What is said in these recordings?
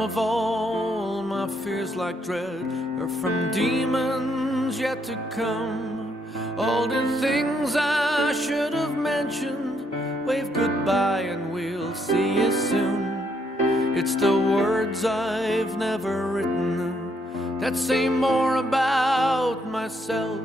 Of all my fears, like dread, are from demons yet to come. All the things I should have mentioned, wave goodbye and we'll see you soon. It's the words I've never written that say more about myself.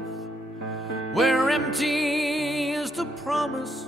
Where empty is the promise,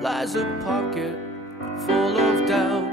lies a pocket full of doubt.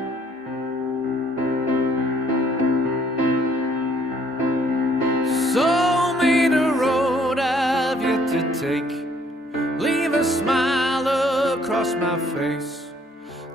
Leave a smile across my face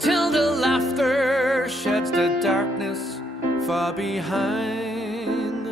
till the laughter sheds the darkness far behind.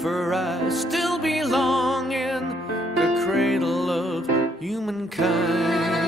For I still belong in the cradle of humankind.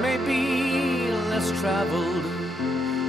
May be less traveled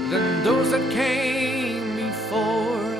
than those that came before,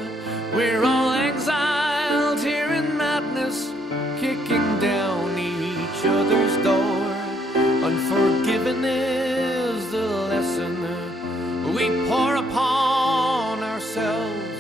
we're all exiled here in madness, kicking down each other's door. Unforgiven is the lesson we pour upon ourselves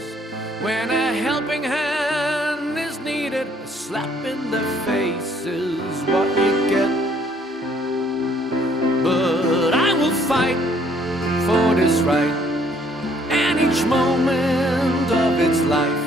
when a helping hand is needed. A slap in the face is what right and each moment of its life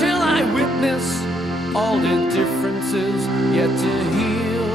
till I witness all the differences yet to heal.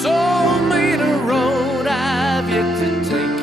So made a road I've yet to take,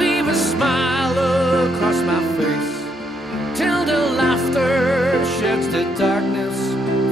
leave a smile across my face till the laughter sheds the darkness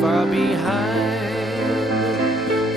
far behind.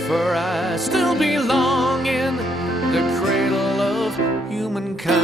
For I still belong Sometimes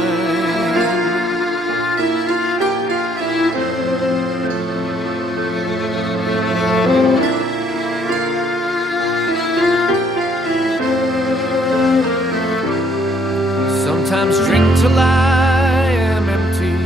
drink till I am empty,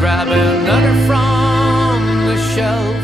grab another from the shelf.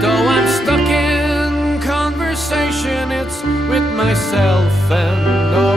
Though I'm stuck in conversation, it's with myself and no.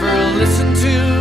Never listen to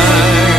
time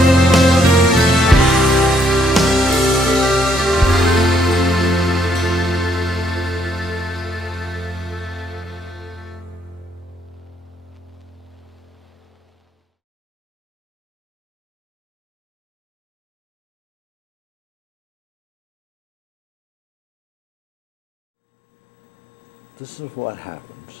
This is what happens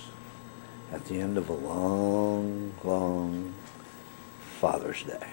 at the end of a long, long Father's Day.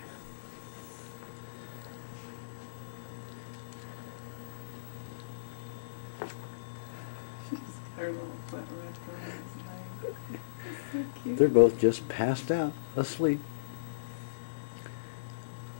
They're both just passed out, asleep.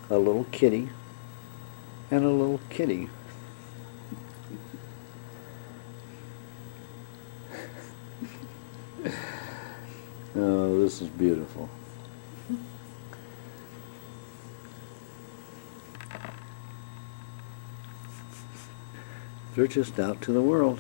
A little kitty and a little kitty. Oh, this is beautiful. They're just out to the world.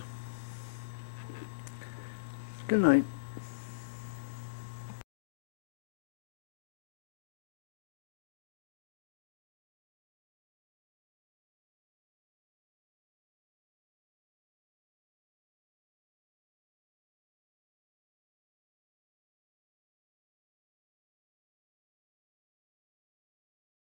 Good night.